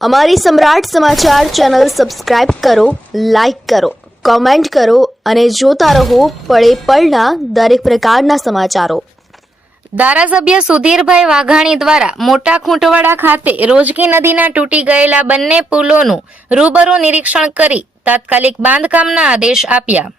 અમારી સમ્રાટ સમાચાર ચેનલ સબસ્ક્રાઇબ કરો, લાઇક કરો, કોમેન્ટ કરો અને જોતા રહો પળે પળના દરેક પ્રકારના સમાચારો. ધારાસભ્ય સુધીરભાઈ વાઘાણી દ્વારા મોટા ખૂંટવાડા ખાતે રોજકી નદીના તૂટી ગયેલા બંને પુલોનું રૂબરૂ નિરીક્ષણ કરી તાત્કાલિક બાંધકામના આદેશ આપ્યા.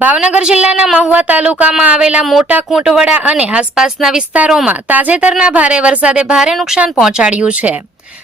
ભાવનગર જિલ્લાના મહુવા તાલુકામાં આવેલા મોટા કુંટવડા અને આસપાસના વિસ્તારોમાં તાજેતરના ભારે વરસાદે ભારે નુકસાન પહોંચાડ્યું છે.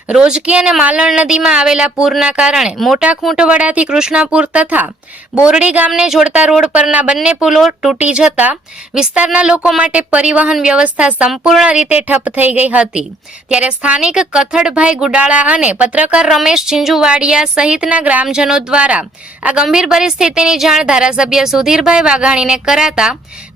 રોજકી અને માલણ નદીમાં આવેલા પૂરના કારણે મોટા ખૂંટવાડાથી કૃષ્ણાપુર તથા બોરડી ગામને જોડતા રોડ પરના બંને પુલો તૂટી જતા વિસ્તારના લોકો માટે પરિવહન વ્યવસ્થા સંપૂર્ણ રીતે ઠપ થઈ ગઈ હતી. ત્યારે સ્થાનિક કથડભાઈ ગુડાળા અને પત્રકાર રમેશ ચિંજુવાડિયા સહિતના ગ્રામજનો દ્વારા આ ગંભીર પરિસ્થિતિની જાણ ધારાસભ્ય સુધીરભાઈ વાઘાણીને કરાતા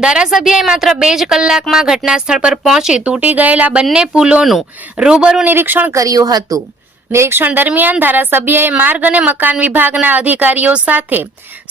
ધારાસભ્યએ માત્ર બે જ કલાકમાં ઘટના સ્થળ પર પહોંચી તૂટી ગયેલા બંને પુલોનું રૂબરૂ નિરીક્ષણ કર્યું હતું. નિરીક્ષણ દરમિયાન ધારાસભ્યએ માર્ગ અને મકાન વિભાગના અધિકારીઓ સાથે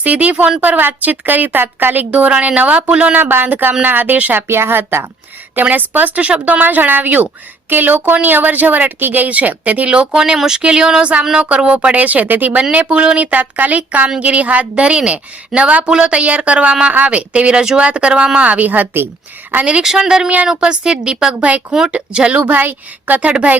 સીધી ફોન પર વાતચીત કરી તાત્કાલિક ધોરણે નવા પુલોના બાંધકામના આદેશ આપ્યા હતા. તેમણે સ્પષ્ટ શબ્દોમાં જણાવ્યું કે લોકોની અવરજવર અટકી ગઈ છે. તેથી લોકોને મુશ્કેલીઓનો સામનો કરવો પડે છે. તેથી બંને પુલોની તાત્કાલિક કામગીરી હાથ ધરીને નવા પુલો તૈયાર કરવામાં આવે તેવી રજૂઆત કરવામાં આવી હતી. આ નિરીક્ષણ દરમિયાન ઉપસ્થિત દીપકભાઈ ખૂંટ, જલુભાઈ, કથડભાઈ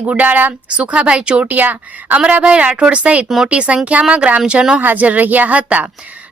ગુડાળા, સુખાભાઈ ચોટિયા, અમરાભાઈ રાઠોડ સહિત મોટી સંખ્યામાં ગ્રામજનો હાજર રહ્યા હતા.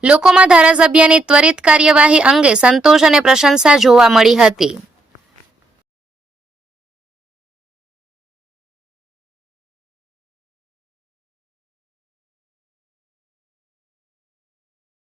લોકોમાં ધારાસભ્યની ત્વરિત કાર્યવાહી અંગે સંતોષ અને પ્રશંસા જોવા મળી હતી.